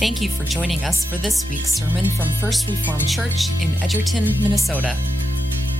Thank you for joining us for this week's sermon from First Reformed Church in Edgerton, Minnesota.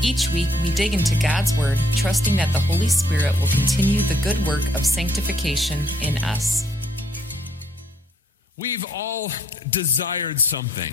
Each week, we dig into God's Word, trusting that the Holy Spirit will continue the good work of sanctification in us. We've all desired something,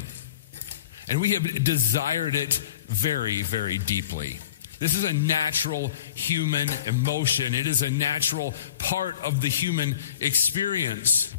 and we have desired it very, very deeply. This is a natural human emotion. It is a natural part of the human experience.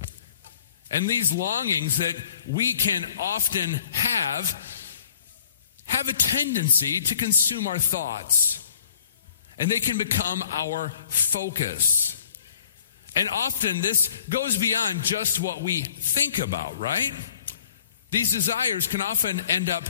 And these longings that we can often have have a tendency to consume our thoughts. And they can become our focus. And often this goes beyond just what we think about, right? These desires can often end up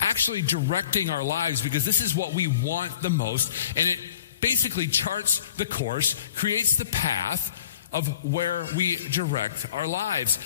actually directing our lives because this is what we want the most. And it basically charts the course, creates the path of where we direct our lives.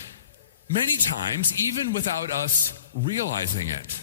Many times, even without us realizing it.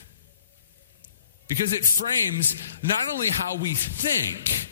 Because it frames not only how we think,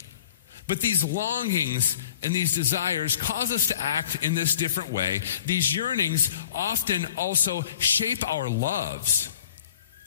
but these longings and these desires cause us to act in this different way. These yearnings often also shape our loves,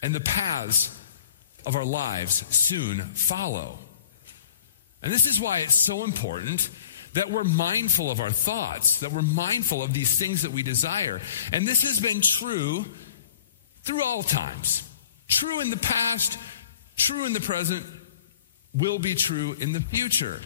and the paths of our lives soon follow. And this is why it's so important that we're mindful of our thoughts, that we're mindful of these things that we desire. And this has been true through all times. True in the past, true in the present, will be true in the future.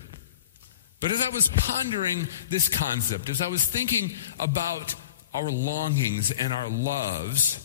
But as I was pondering this concept, as I was thinking about our longings and our loves,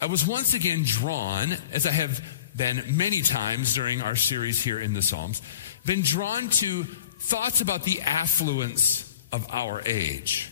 I was once again drawn, as I have been many times during our series here in the Psalms, been drawn to thoughts about the affluence of our age.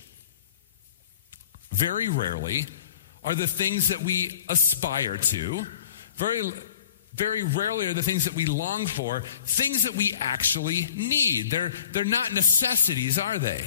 Very rarely are the things that we aspire to, very, very rarely are the things that we long for, things that we actually need. They're, they're not necessities, are they?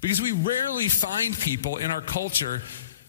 Because we rarely find people in our culture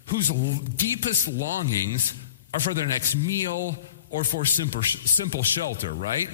whose deepest longings are for their next meal or for simple, simple shelter, right?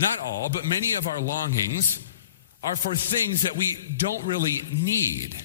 Not all, but many of our longings are for things that we don't really need,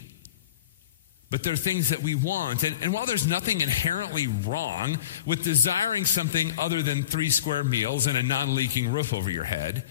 but they're things that we want. And, and, while there's nothing inherently wrong with desiring something other than three square meals and a non leaking roof over your head,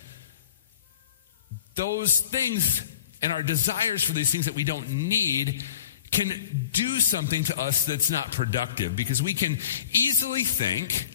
those things and our desires for these things that we don't need can do something to us that's not productive because we can easily think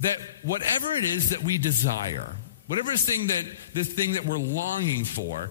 that whatever it is that we desire, whatever this thing that this thing that we're longing for,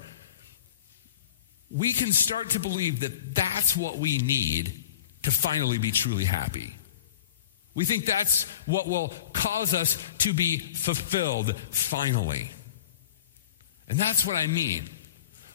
we can start to believe that that's what we need to finally be truly happy. We think that's what will cause us to be fulfilled finally. And that's what I mean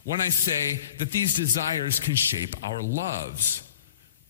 when I say that these desires can shape our loves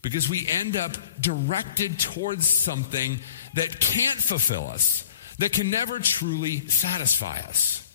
because we end up directed towards something that can't fulfill us, that can never truly satisfy us.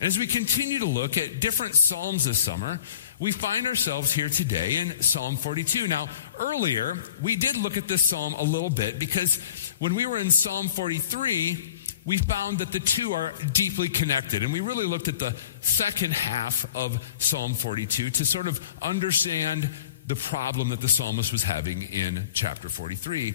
And as we continue to look at different Psalms this summer, we find ourselves here today in Psalm 42. Now, earlier, we did look at this psalm a little bit because when we were in Psalm 43, we found that the two are deeply connected. And we really looked at the second half of Psalm 42 to sort of understand the problem that the psalmist was having in chapter 43.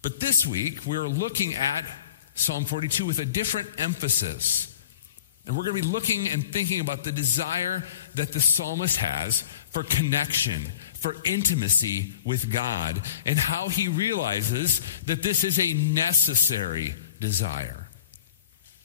But this week, we're looking at Psalm 42 with a different emphasis. And we're going to be looking and thinking about the desire that the psalmist has for connection, for intimacy with God, and how he realizes that this is a necessary desire.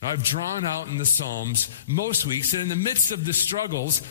Now, I've drawn out in the Psalms most weeks that in the midst of the struggles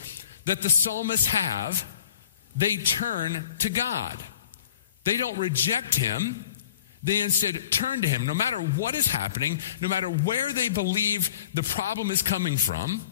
that the psalmists have, they turn to God. They don't reject Him. They instead turn to Him. No matter what is happening, no matter where they believe the problem is coming from,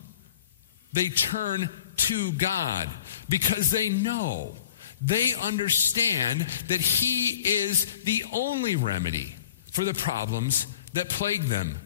they turn to God because they know, they understand that He is the only remedy for the problems that plague them.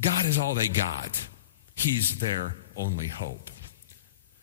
God is all they got, He's their only hope.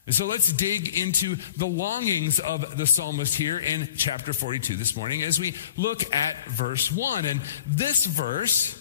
So let's dig into the longings of the psalmist here in chapter 42 this morning as we look at verse 1. And this verse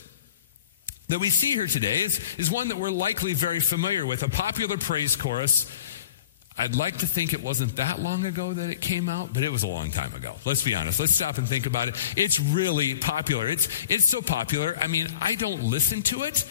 that we see here today is, is one that we're likely very familiar with, a popular praise chorus I'd like to think it wasn't that long ago that it came out, but it was a long time ago. Let's be honest. Let's stop and think about it. It's really popular. It's, it's so popular. I mean, I don't listen to it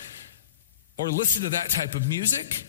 or listen to that type of music,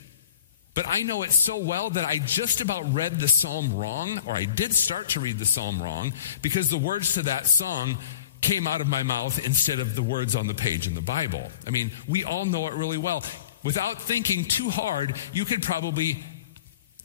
but I know it so well that I just about read the psalm wrong, or I did start to read the psalm wrong, because the words to that song came out of my mouth instead of the words on the page in the Bible. I mean, we all know it really well. Without thinking too hard, you could probably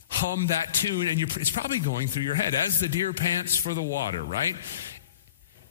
hum that tune, and it's probably going through your head as the deer pants for the water, right?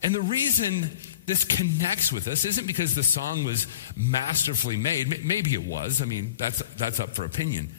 And the reason this connects with us isn't because the song was masterfully made. Maybe it was. I mean, that's, that's up for opinion.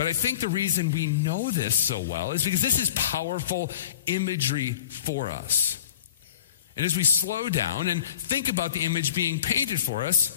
But I think the reason we know this so well is because this is powerful imagery for us. And as we slow down and think about the image being painted for us,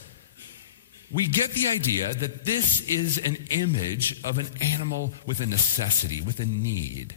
we get the idea that this is an image of an animal with a necessity, with a need.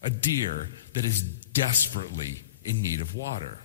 A deer that is desperately in need of water.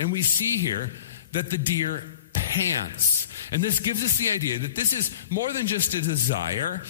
And we see here that the deer pants. And this gives us the idea that this is more than just a desire,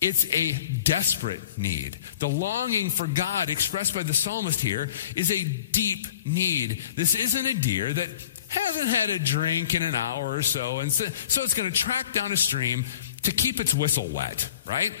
it's a desperate need. The longing for God expressed by the psalmist here is a deep need. This isn't a deer that hasn't had a drink in an hour or so, and so, so it's going to track down a stream to keep its whistle wet, right?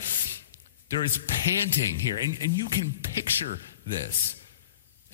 There is panting here, and, and you can picture this.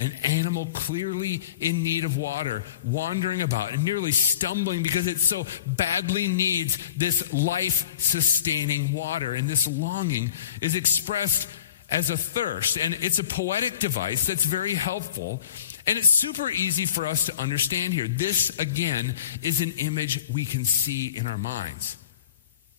An animal clearly in need of water, wandering about and nearly stumbling because it so badly needs this life sustaining water. And this longing is expressed as a thirst. And it's a poetic device that's very helpful and it's super easy for us to understand here. This, again, is an image we can see in our minds.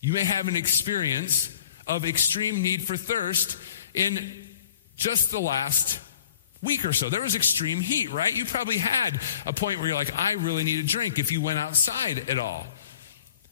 You may have an experience of extreme need for thirst in just the last week or so. There was extreme heat, right? You probably had a point where you're like, I really need a drink if you went outside at all.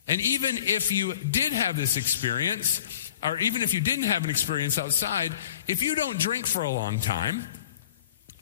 And even if you did have this experience, or even if you didn't have an experience outside, if you don't drink for a long time,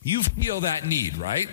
you feel that need, right?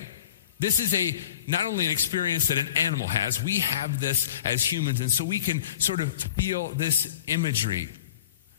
This is a not only an experience that an animal has, we have this as humans, and so we can sort of feel this imagery.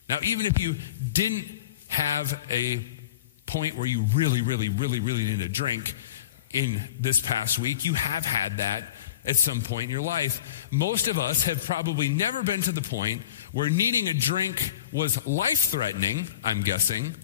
Now, even if you didn't have a point where you really, really, really, really need a drink in this past week, you have had that at some point in your life. Most of us have probably never been to the point where needing a drink was life threatening, I'm guessing,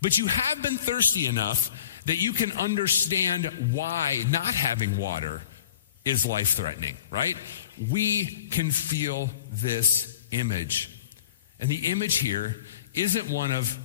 but you have been thirsty enough that you can understand why not having water is life threatening, right? We can feel this image. And the image here isn't one of,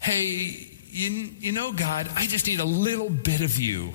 hey, you, you know, God, I just need a little bit of you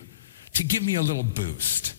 to give me a little boost.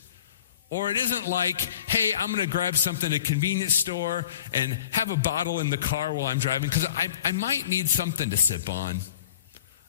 Or it isn't like, hey, I'm going to grab something at a convenience store and have a bottle in the car while I'm driving because I, I might need something to sip on.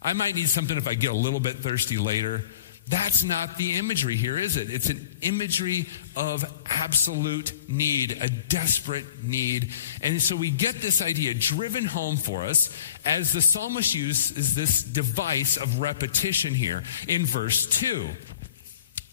I might need something if I get a little bit thirsty later. That's not the imagery here, is it? It's an imagery of absolute need, a desperate need. And so we get this idea driven home for us as the psalmist uses this device of repetition here in verse 2.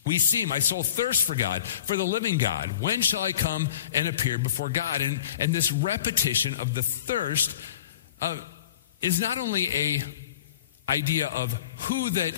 We see, my soul thirsts for God, for the living God. When shall I come and appear before God? And, and this repetition of the thirst uh, is not only a idea of who that,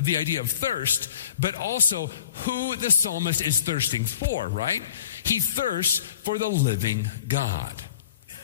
the idea of thirst, but also who the psalmist is thirsting for, right? He thirsts for the living God.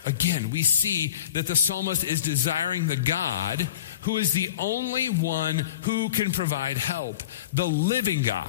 Again, we see that the psalmist is desiring the God who is the only one who can provide help, the living God.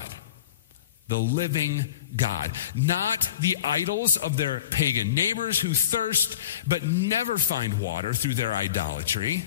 The living God. Not the idols of their pagan neighbors who thirst but never find water through their idolatry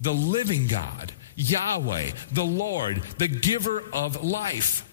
the living God, Yahweh, the Lord, the giver of life.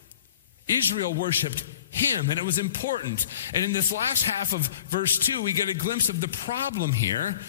Israel worshiped him, and it was important. And in this last half of verse 2, we get a glimpse of the problem here.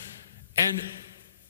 And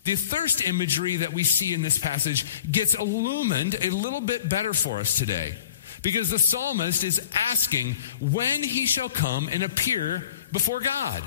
the thirst imagery that we see in this passage gets illumined a little bit better for us today. Because the psalmist is asking when he shall come and appear before God.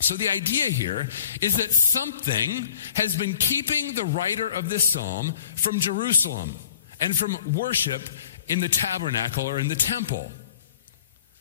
So the idea here is that something has been keeping the writer of this psalm from Jerusalem and from worship in the tabernacle or in the temple.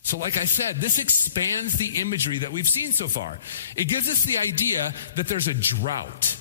So, like I said, this expands the imagery that we've seen so far. It gives us the idea that there's a drought.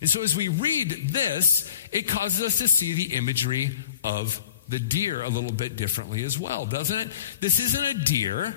And so, as we read this, it causes us to see the imagery of the deer a little bit differently as well, doesn't it? This isn't a deer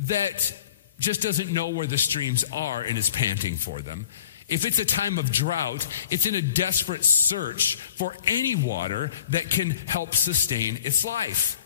that just doesn't know where the streams are and is panting for them. If it's a time of drought, it's in a desperate search for any water that can help sustain its life.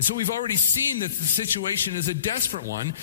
So we've already seen that the situation is a desperate one,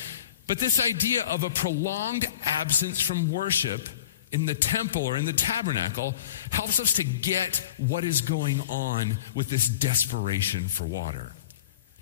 but this idea of a prolonged absence from worship in the temple or in the tabernacle helps us to get what is going on with this desperation for water.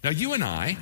Now, you and I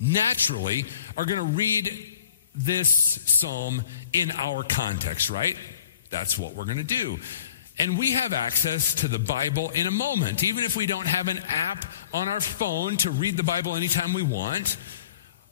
naturally are going to read this psalm in our context, right? That's what we're going to do. And we have access to the Bible in a moment. Even if we don't have an app on our phone to read the Bible anytime we want,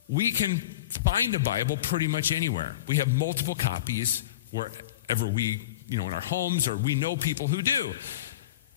we can find a Bible pretty much anywhere. We have multiple copies wherever we, you know, in our homes, or we know people who do.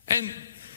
And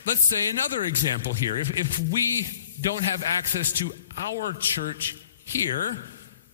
let's say another example here. If, if we don't have access to our church here,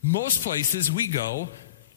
most places we go,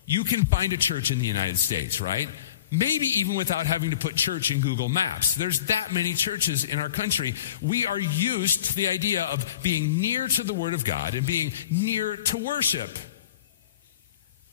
you can find a church in the United States, right? maybe even without having to put church in Google Maps. There's that many churches in our country. We are used to the idea of being near to the Word of God and being near to worship.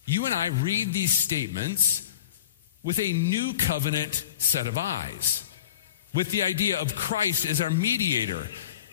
You and I read these statements with a new covenant set of eyes, with the idea of Christ as our mediator.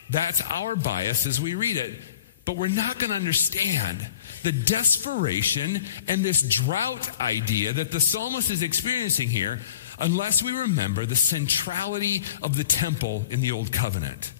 That's our bias as we read it. But we're not going to understand the desperation and this drought idea that the psalmist is experiencing here unless we remember the centrality of the temple in the Old Covenant.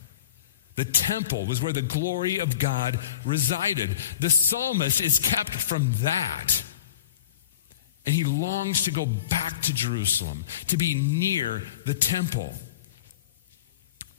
The temple was where the glory of God resided. The psalmist is kept from that. And he longs to go back to Jerusalem, to be near the temple.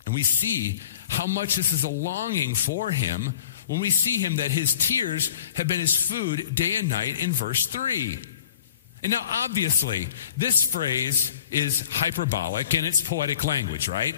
And we see how much this is a longing for him when we see him that his tears have been his food day and night in verse 3. And now, obviously, this phrase is hyperbolic and it's poetic language, right?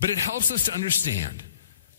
But it helps us to understand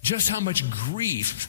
just how much grief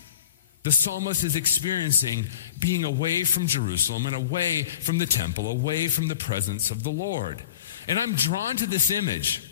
the psalmist is experiencing being away from Jerusalem and away from the temple, away from the presence of the Lord. And I'm drawn to this image,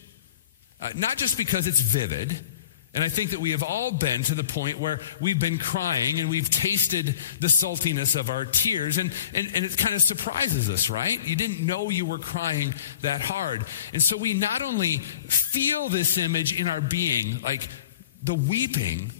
uh, not just because it's vivid and I think that we have all been to the point where we've been crying and we've tasted the saltiness of our tears. And, and, and it kind of surprises us, right? You didn't know you were crying that hard. And so we not only feel this image in our being, like the weeping,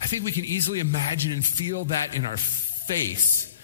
I think we can easily imagine and feel that in our face.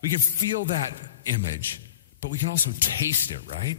We can feel that image, but we can also taste it, right?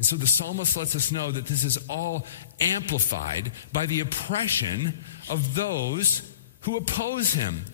And so the psalmist lets us know that this is all amplified by the oppression of those who oppose him.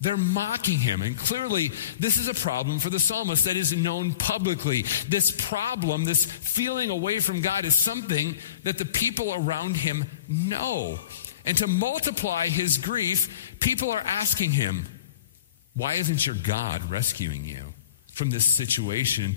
They're mocking him. And clearly, this is a problem for the psalmist that is known publicly. This problem, this feeling away from God, is something that the people around him know. And to multiply his grief, people are asking him, Why isn't your God rescuing you from this situation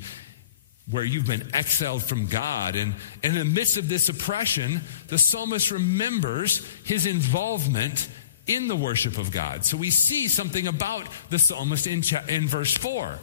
where you've been exiled from God. And, and in the midst of this oppression, the psalmist remembers his involvement in the worship of God. So we see something about the psalmist in, cha- in verse 4.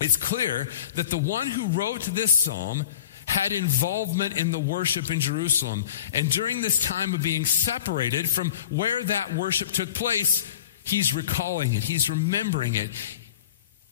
It's clear that the one who wrote this psalm had involvement in the worship in Jerusalem. And during this time of being separated from where that worship took place, he's recalling it, he's remembering it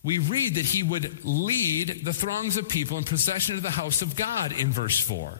we read that he would lead the throngs of people in procession to the house of God in verse 4.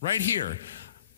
Right here.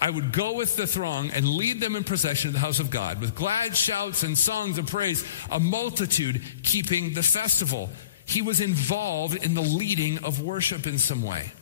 I would go with the throng and lead them in procession to the house of God with glad shouts and songs of praise, a multitude keeping the festival. He was involved in the leading of worship in some way.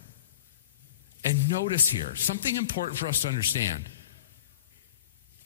And notice here something important for us to understand.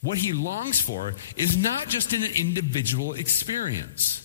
What he longs for is not just an individual experience.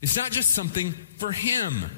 It's not just something for him.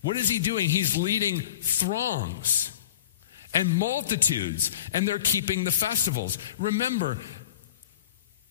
What is he doing? He's leading throngs and multitudes, and they're keeping the festivals. Remember,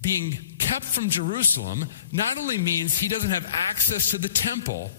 being kept from Jerusalem not only means he doesn't have access to the temple,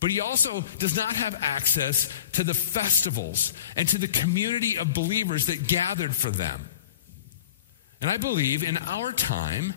but he also does not have access to the festivals and to the community of believers that gathered for them. And I believe in our time,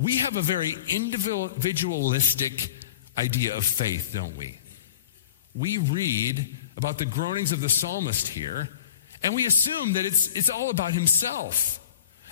we have a very individualistic idea of faith, don't we? We read about the groanings of the psalmist here, and we assume that it's, it's all about himself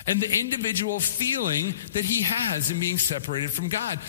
and the individual feeling that he has in being separated from God.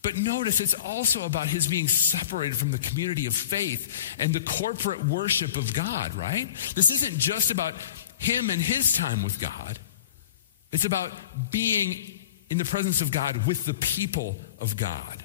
But notice it's also about his being separated from the community of faith and the corporate worship of God, right? This isn't just about him and his time with God, it's about being in the presence of God with the people of God.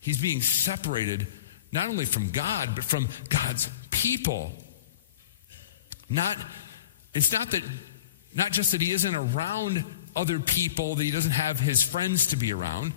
He's being separated not only from God, but from God's people. Not, it's not that, not just that he isn't around other people, that he doesn't have his friends to be around,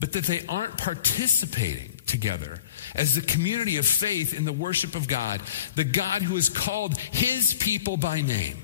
but that they aren't participating together as the community of faith in the worship of God, the God who has called his people by name.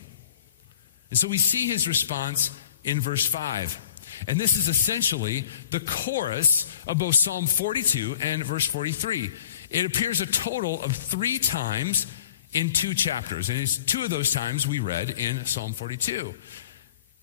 And so we see his response in verse 5. And this is essentially the chorus of both Psalm 42 and verse 43. It appears a total of three times in two chapters. And it's two of those times we read in Psalm 42.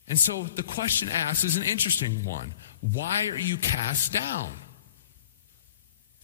And so the question asked is an interesting one. Why are you cast down?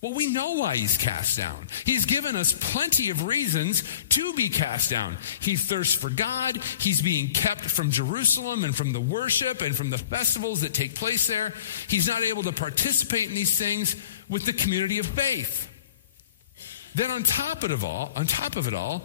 Well, we know why he's cast down. He's given us plenty of reasons to be cast down. He thirsts for God. He's being kept from Jerusalem and from the worship and from the festivals that take place there. He's not able to participate in these things with the community of faith. Then on top of it all, on top of it all,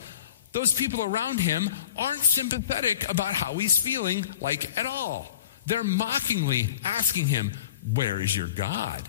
those people around him aren't sympathetic about how he's feeling like at all. They're mockingly asking him, "Where is your God?"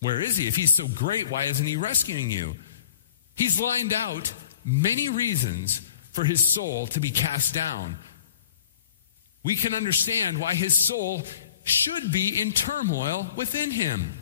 Where is he? If he's so great, why isn't he rescuing you? He's lined out many reasons for his soul to be cast down. We can understand why his soul should be in turmoil within him.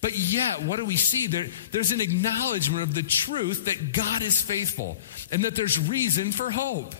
But yet, what do we see? There, there's an acknowledgement of the truth that God is faithful and that there's reason for hope.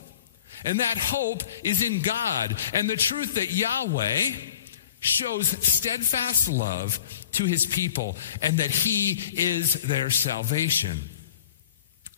And that hope is in God. And the truth that Yahweh, shows steadfast love to his people and that he is their salvation.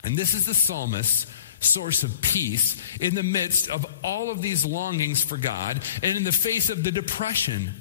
And this is the psalmist's source of peace in the midst of all of these longings for God and in the face of the depression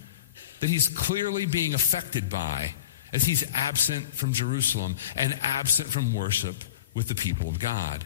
that he's clearly being affected by as he's absent from Jerusalem and absent from worship with the people of God.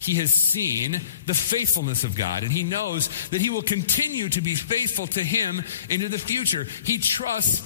He has seen the faithfulness of God, and he knows that he will continue to be faithful to him into the future. He trusts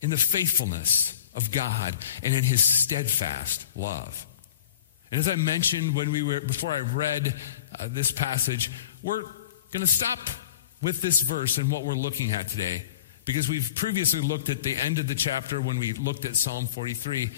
in the faithfulness of God and in his steadfast love. And as I mentioned when we were before I read uh, this passage, we're going to stop with this verse and what we're looking at today because we've previously looked at the end of the chapter when we looked at Psalm 43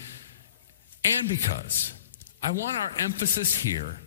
and because I want our emphasis here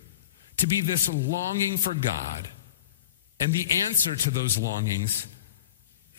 to be this longing for God and the answer to those longings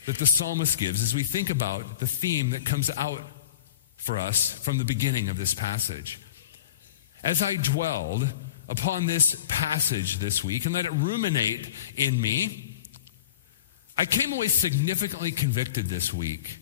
that the psalmist gives as we think about the theme that comes out for us from the beginning of this passage. As I dwelled upon this passage this week and let it ruminate in me, I came away significantly convicted this week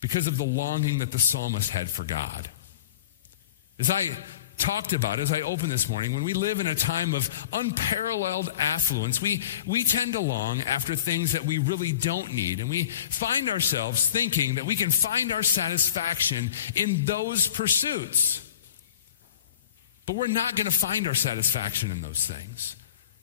because of the longing that the psalmist had for God. As I talked about, as I opened this morning, when we live in a time of unparalleled affluence, we, we tend to long after things that we really don't need. And we find ourselves thinking that we can find our satisfaction in those pursuits. But we're not going to find our satisfaction in those things.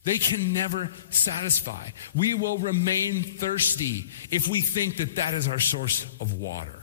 They can never satisfy. We will remain thirsty if we think that that is our source of water.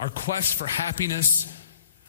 Our quest for happiness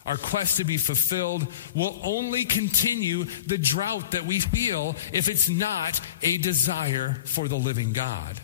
our quest to be fulfilled will only continue the drought that we feel if it's not a desire for the living God.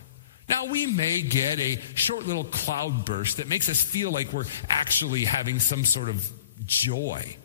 Now, we may get a short little cloud burst that makes us feel like we're actually having some sort of joy.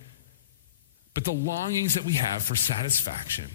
But the longings that we have for satisfaction,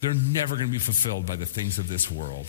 they're never going to be fulfilled by the things of this world.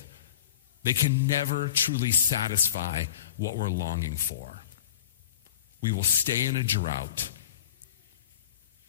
They can never truly satisfy what we're longing for we will stay in a drought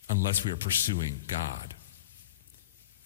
unless we are pursuing God.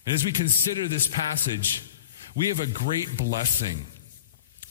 And as we consider this passage, we have a great blessing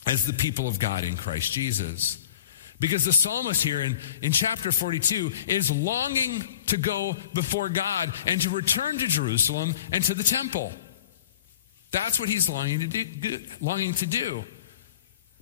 as the people of God in Christ Jesus. Because the psalmist here in, in chapter 42 is longing to go before God and to return to Jerusalem and to the temple. That's what he's longing to do. Longing to do.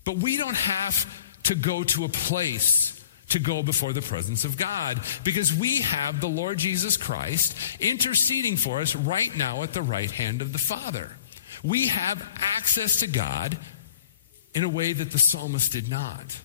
But we don't have to go to a place to go before the presence of God because we have the Lord Jesus Christ interceding for us right now at the right hand of the Father. We have access to God in a way that the psalmist did not.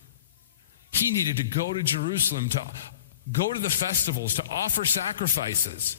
He needed to go to Jerusalem to go to the festivals, to offer sacrifices.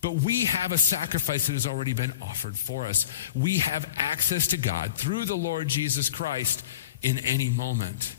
But we have a sacrifice that has already been offered for us. We have access to God through the Lord Jesus Christ in any moment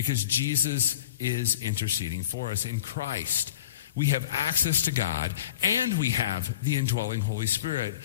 because Jesus is interceding for us in Christ. We have access to God and we have the indwelling Holy Spirit.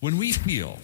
When we feel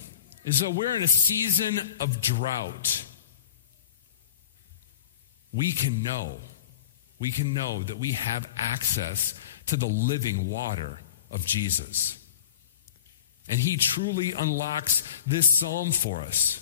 as though we're in a season of drought, we can know, we can know that we have access to the living water of Jesus. And he truly unlocks this psalm for us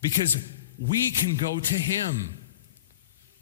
because we can go to him.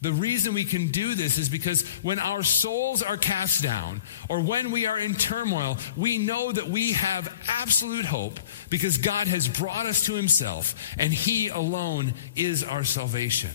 The reason we can do this is because when our souls are cast down or when we are in turmoil, we know that we have absolute hope because God has brought us to Himself and He alone is our salvation.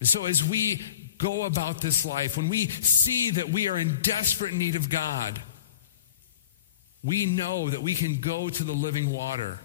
And so as we go about this life, when we see that we are in desperate need of God, we know that we can go to the living water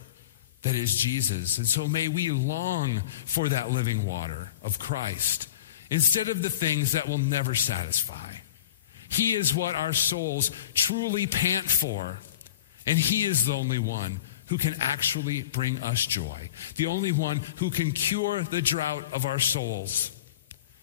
that is Jesus. And so may we long for that living water of Christ instead of the things that will never satisfy. He is what our souls truly pant for, and He is the only one who can actually bring us joy, the only one who can cure the drought of our souls.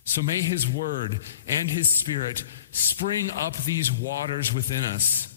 So may his word and his spirit spring up these waters within us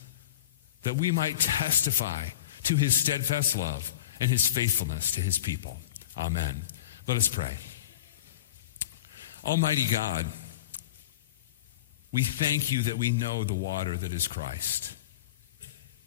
that we might testify to his steadfast love and his faithfulness to his people. Amen. Let us pray. Almighty God, we thank you that we know the water that is Christ.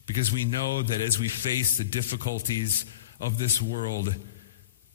Because we know that as we face the difficulties of this world,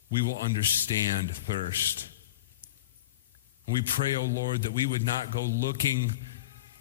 we will understand thirst we pray, O oh Lord, that we would not go looking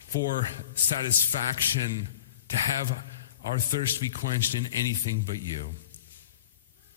for satisfaction to have our thirst be quenched in anything but you.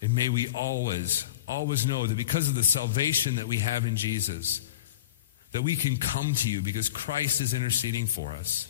And may we always, always know that because of the salvation that we have in Jesus, that we can come to you because Christ is interceding for us.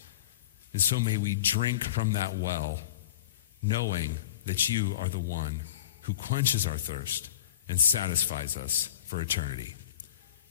And so may we drink from that well, knowing that you are the one who quenches our thirst and satisfies us for eternity.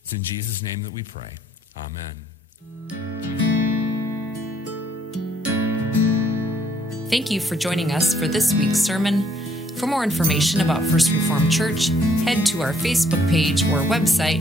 It's in Jesus' name that we pray. Amen. Thank you for joining us for this week's sermon. For more information about First Reformed Church, head to our Facebook page or website,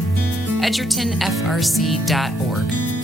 edgertonfrc.org.